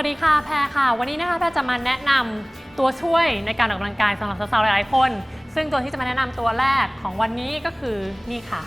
วัสดีค่ะแพรค่ะ วันนี้นะคะแพรจะมาแนะนำตัวช่วยในการออกกำลังกายสำหรับสาวๆหลายๆคน ซึ่งตัวที่จะมาแนะนำตัวแรกของวันนี้ก็คือนี่ค่ะ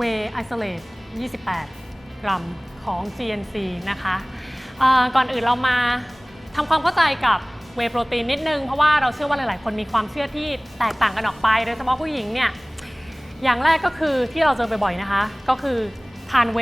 Way Isolate 28 กรัมของ GNC นะคะก่อนอื่นเรามาทำความเข้าใจกับ Whey Protein นิดนึง เพราะว่าเราเชื่อว่าหลาย ๆ คนมีความเชื่อที่แตกต่างกันออกไปโดยเฉพาะผู้หญิงเนี่ยอย่างแรกก็คือที่เราเจอบ่อยๆนะคะ ก็คือทานเว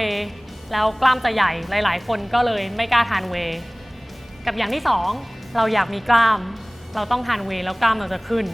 แล้วกล้ามจะใหญ่หลาย ๆ คนก็เลยไม่กล้าทานเว กับอย่างที่สองเราอยากมีกล้าม เราต้องทานเวย์แล้วกล้ามเราจะขึ้น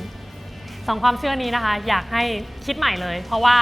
สองความเชื่อนี้นะคะ อยากให้คิดใหม่เลย เพราะว่า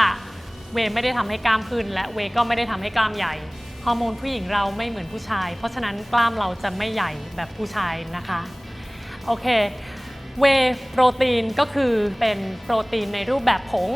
เวย์ไม่ได้ทำให้กล้ามขึ้น และเวย์ก็ไม่ได้ทำให้กล้ามใหญ่ฮอร์โมนผู้หญิงเราไม่เหมือนผู้ชาย เพราะฉะนั้นกล้ามเราจะไม่ใหญ่แบบผู้ชายนะคะโอเคเวโปรตีนก็คือเป็นโปรตีนในรูปแบบผง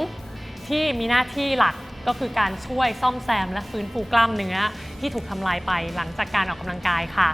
ที่มีหน้าที่หลักก็คือการช่วยซ่อมแซมและฟื้นฟูกล้ามเนื้อที่ถูกทำลายไปหลังจากการออกกำลังกายค่ะ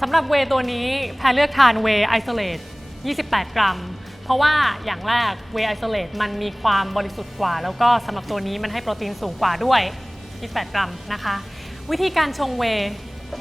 สำหรับเวตัวนี้แพรเลือกทานเวไอโซเลต28 กรัม เพราะว่าอย่างแรกเวไอโซเลตมันมีความบริสุทธิ์กว่า แล้วก็สำหรับตัวนี้มันให้โปรตีนสูงกว่าด้วย 28 กรัมนะคะ วิธีการชงเว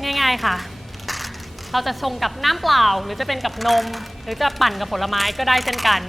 ง่าย ๆค่ะ เราจะชงกับน้ำเปล่า หรือจะเป็นกับนม หรือจะปั่นกับผลไม้ก็ได้เช่นกัน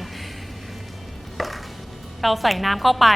เราใส่น้ำเข้าไป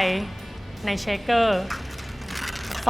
ในเชคเกอร์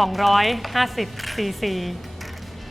250 ซีซี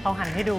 เราหันให้ดู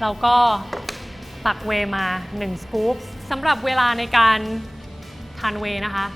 เราก็ตักเวมา 1 สกู๊ปสำหรับเวลาในการทานเวนะคะ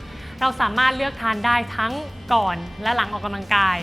เราสามารถเลือกทานได้ทั้งก่อนและหลังออกกำลังกาย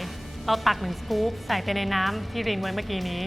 เราตัก 1 สกู๊ปใส่ไปในน้ำที่รินไว้เมื่อกี้นี้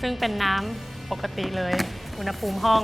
ซึ่งเป็นน้ำปกติเลย อุณหภูมิห้อง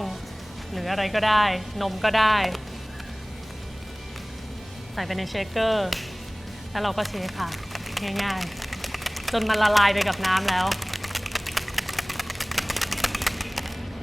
หรืออะไรก็ได้ นมก็ได้ ใส่ไปในเชคเกอร์ แล้วเราก็เชคค่ะ ง่ายๆ จนมันละลายไปกับน้ำแล้ว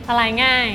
ละลายง่าย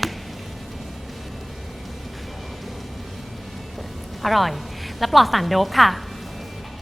อร่อย และปลอดสารโดปค่ะ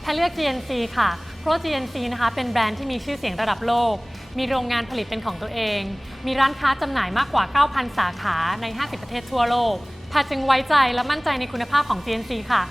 แพรเลือก GNC ค่ะ เพราะ GNC นะคะเป็นแบรนด์ที่มีชื่อเสียงระดับโลก มีโรงงานผลิตเป็นของตัวเอง มีร้านค้าจำหน่ายมากกว่า 9,000 สาขาใน 50 ประเทศทั่วโลกพรจึงไว้ใจและมั่นใจในคุณภาพของ GNC ค่ะ